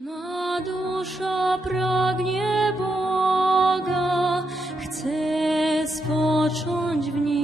Ma dusza pragnie Boga, chce spocząć w Nim,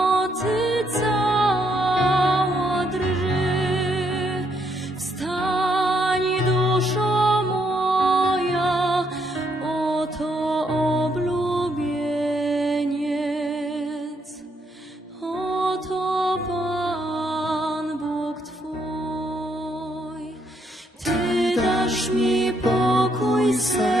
dasz mi pokój serca,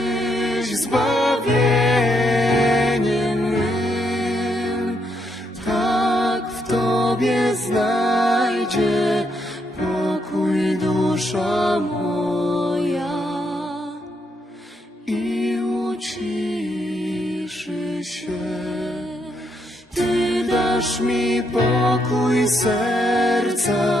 serca,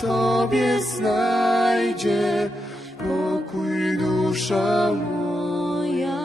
Tobie znajdzie pokój dusza moja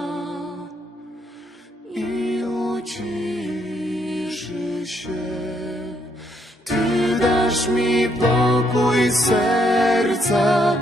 i uciszy się. Ty dasz mi pokój serca,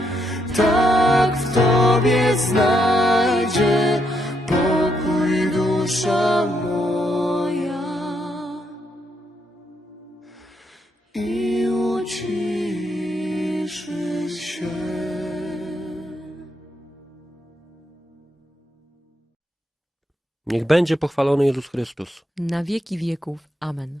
Niech będzie pochwalony Jezus Chrystus. na wieki wieków. Amen.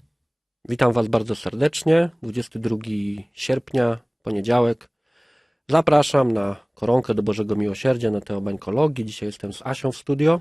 Witam Was bardzo serdecznie. 22 sierpnia, poniedziałek. Zapraszam na koronkę do Bożego Miłosierdzia na teobańkologii. Dzisiaj jestem z Asią w studio.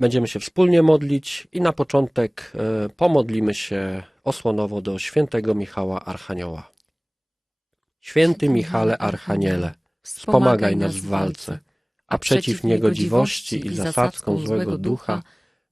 Będziemy się wspólnie modlić i na początek e, pomodlimy się osłonowo do świętego Michała Archanioła. Święty Michale Archaniele, wspomagaj nas w walce, a przeciw niegodziwości i zasadzką złego ducha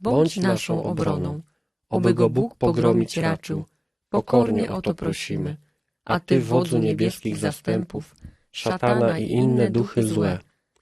bądź naszą obroną. Oby go Bóg pogromić raczył, pokornie o to prosimy. A Ty, wodzu niebieskich zastępów, szatana i inne duchy złe,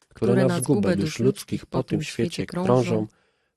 które na zgubę dusz ludzkich po tym świecie krążą,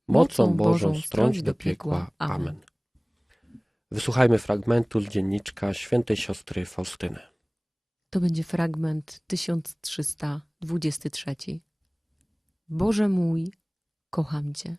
mocą Bożą strąć do piekła. Amen. Wysłuchajmy fragmentu z dzienniczka świętej siostry Faustyny. To będzie fragment 1323. Boże mój, kocham Cię.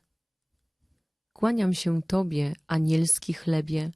Kłaniam się Tobie, anielski chlebie,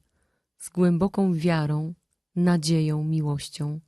z głęboką wiarą, nadzieją, miłością.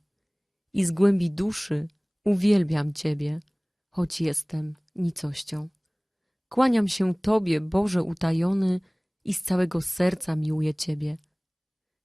I z głębi duszy uwielbiam Ciebie, choć jestem nicością. Kłaniam się Tobie, Boże utajony, i z całego serca miłuję Ciebie.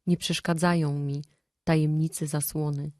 Nie przeszkadzają mi tajemnice zasłony.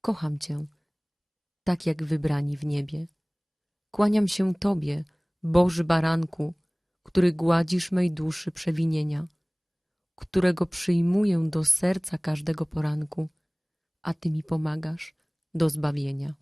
Kocham Cię, tak jak wybrani w niebie. Kłaniam się Tobie, Boży baranku, który gładzisz mej duszy przewinienia, którego przyjmuję do serca każdego poranku, a Ty mi pomagasz do zbawienia.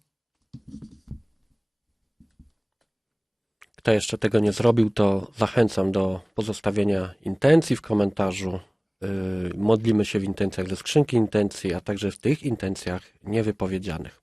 Kto jeszcze tego nie zrobił, to zachęcam do pozostawienia intencji w komentarzu. Yy, Modlimy się w intencjach ze skrzynki intencji, a także w tych intencjach niewypowiedzianych.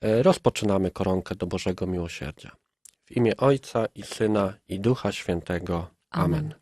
E, Rozpoczynamy koronkę do Bożego Miłosierdzia. W imię Ojca i Syna i Ducha Świętego. Amen. Amen.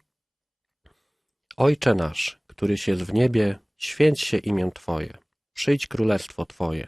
Ojcze nasz, któryś jest w niebie, święć się imię Twoje. Przyjdź królestwo Twoje.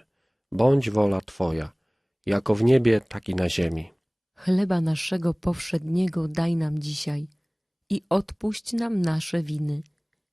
Bądź wola Twoja, jako w niebie, tak i na ziemi. Chleba naszego powszedniego daj nam dzisiaj i odpuść nam nasze winy,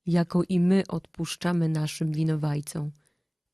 jako i my odpuszczamy naszym winowajcom.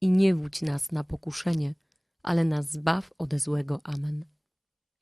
I nie wódź nas na pokuszenie, ale nas zbaw ode złego. Amen.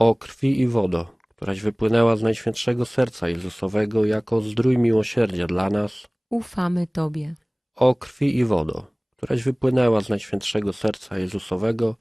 O krwi i wodo, któraś wypłynęła z Najświętszego Serca Jezusowego jako zdrój miłosierdzia dla nas. Ufamy Tobie. O krwi i wodo, któraś wypłynęła z Najświętszego Serca Jezusowego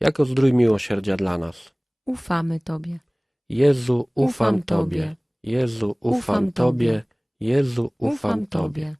jako zdrój miłosierdzia dla nas. Ufamy Tobie. Jezu, ufam, Ufam Tobie. Tobie. Jezu, ufam, Ufam Tobie. Tobie. Jezu, ufam, Ufam Tobie. Tobie.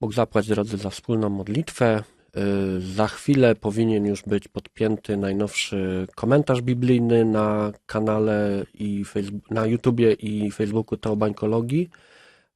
Bóg zapłać, drodzy, za wspólną modlitwę. Yy, Za chwilę powinien już być podpięty najnowszy komentarz biblijny na kanale i na YouTubie i Facebooku Teobańkologii.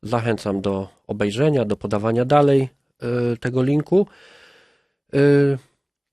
Zachęcam do obejrzenia, do podawania dalej yy, tego linku. Yy,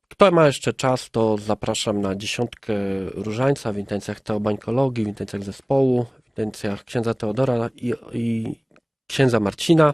Kto ma jeszcze czas, to zapraszam na dziesiątkę różańca w intencjach Teobańkologii, w intencjach zespołu, w intencjach księdza Teodora i, i księdza Marcina.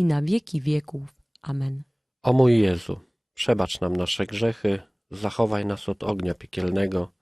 i na wieki wieków. Amen. O mój Jezu, przebacz nam nasze grzechy, zachowaj nas od ognia piekielnego,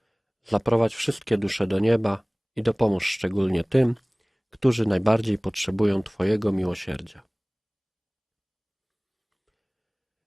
zaprowadź wszystkie dusze do nieba i dopomóż szczególnie tym, którzy najbardziej potrzebują Twojego miłosierdzia.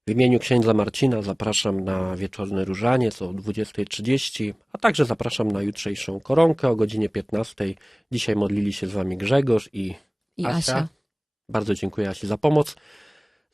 W imieniu księdza Marcina zapraszam na wieczorny różaniec o 20.30, a także zapraszam na jutrzejszą koronkę o godzinie 15.00. Dzisiaj modlili się z Wami Grzegorz i I Asia. Asia. Bardzo dziękuję Asi za pomoc.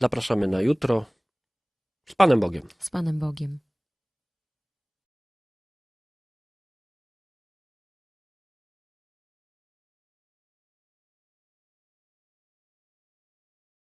Zapraszamy na jutro. Z Panem Bogiem. Z Panem Bogiem.